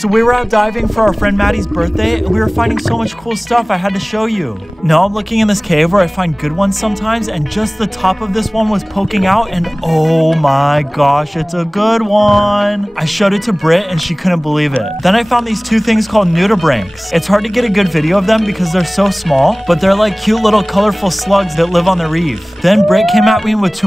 So we were out diving for our friend Maddie's birthday, and we were finding so much cool stuff I had to show you. Now I'm looking in this cave where I find good ones sometimes, and just the top of this one was poking out, and oh my gosh, it's a good one. I showed it to Britt, and she couldn't believe it. Then I found these two things called nudibranchs. It's hard to get a good video of them because they're so small, but they're like cute little colorful slugs that live on the reef. Then Britt came at me with two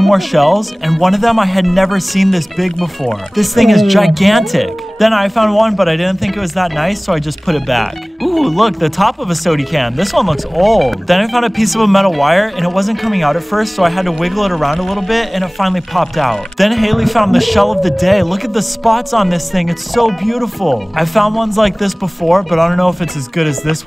more shells, and one of them I had never seen this big before. This thing is mm. gigantic. Then I found one, but I didn't think it was that nice, so I just put it back. Ooh, look, the top of a sody can. This one looks old. Then I found a piece of a metal wire, and it wasn't coming out at first, so I had to wiggle it around a little bit, and it finally popped out. Then Haley found the shell of the day. Look at the spots on this thing. It's so beautiful. I found ones like this before, but I don't know if it's as good as this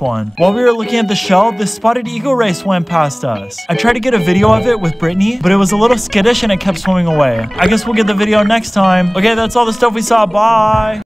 one. While we were looking at the shell, this spotted eagle ray went past us. I tried to get a video of it with Brittany, but it was a little skittish and it kept swimming away. I guess we'll get the video next time. Okay, that's all the stuff we saw. Bye.